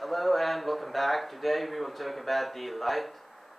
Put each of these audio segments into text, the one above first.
Hello and welcome back. Today we will talk about the light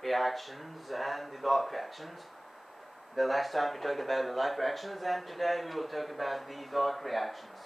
reactions and the dark reactions. The last time we talked about the light reactions and today we will talk about the dark reactions.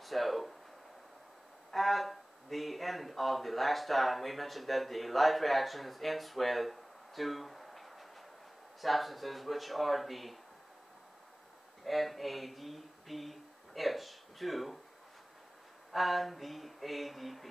So, at the end of the last time we mentioned that the light reactions ends with two substances which are the NADPH2 and the ATP.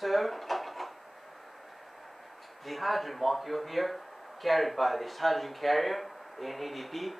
So, the hydrogen molecule here, carried by this hydrogen carrier NADP,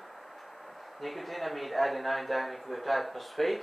nicotinamide adenine dinucleotide phosphate,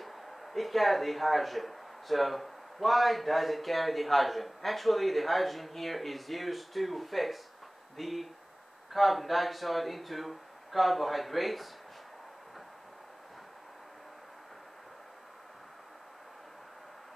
it carries the hydrogen. So, why does it carry the hydrogen? Actually, the hydrogen here is used to fix the carbon dioxide into carbohydrates.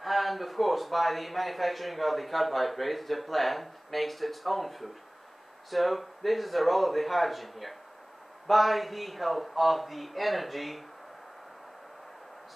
And of course by the manufacturing of the carbohydrates the plant makes its own food. So this is the role of the hydrogen here. By the help of the energy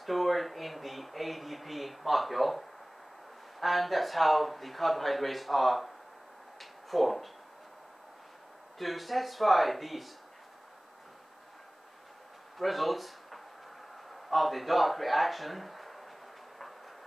stored in the ATP molecule and that's how the carbohydrates are formed. To satisfy these results of the dark reaction,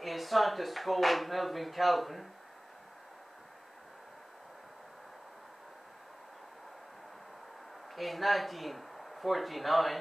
a scientist called Melvin Calvin in 1949,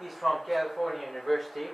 he's from California University,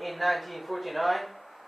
in 1949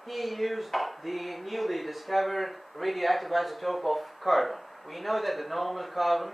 he used the newly discovered radioactive isotope of carbon. We know that the normal carbon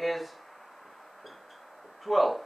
is 12,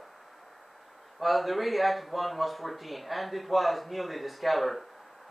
while the radioactive one was 14, and it was newly discovered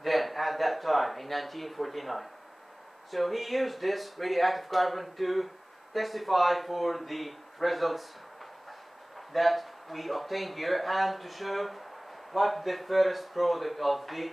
then, at that time, in 1949. So he used this radioactive carbon to testify for the results that we obtained here and to show what the first product of the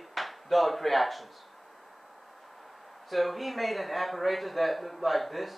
dark reactions. So he made an apparatus that looked like this.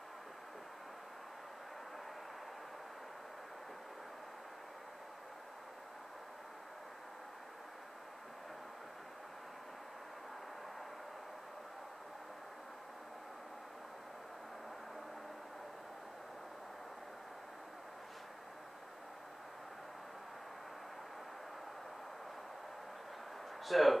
So,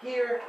here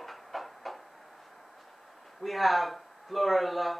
we have chlorella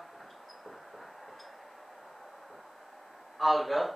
alga,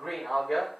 green alga,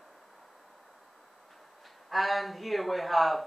and here we have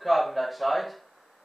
carbon dioxide,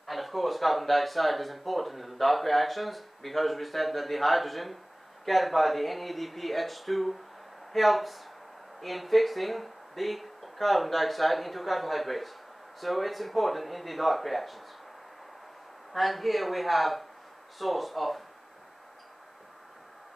and of course carbon dioxide is important in the dark reactions because we said that the hydrogen carried by the NADPH2 helps in fixing the carbon dioxide into carbohydrates. So it's important in the dark reactions. And here we have source of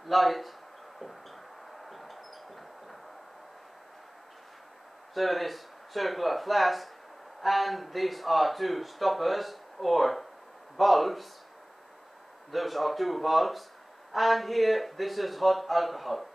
light. So this circular flask and these are two stoppers or bulbs. Those are two bulbs. And here this is hot alcohol.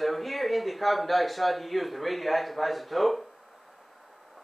So here in the carbon dioxide he used the radioactive isotope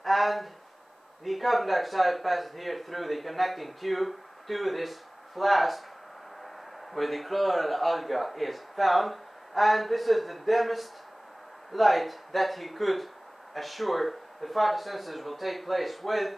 and the carbon dioxide passes here through the connecting tube to this flask where the chlorella alga is found and this is the dimmest light that he could assure the photosynthesis will take place with.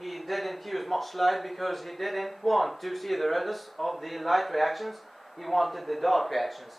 He didn't use much light because he didn't want to see the redness of the light reactions. He wanted the dark reactions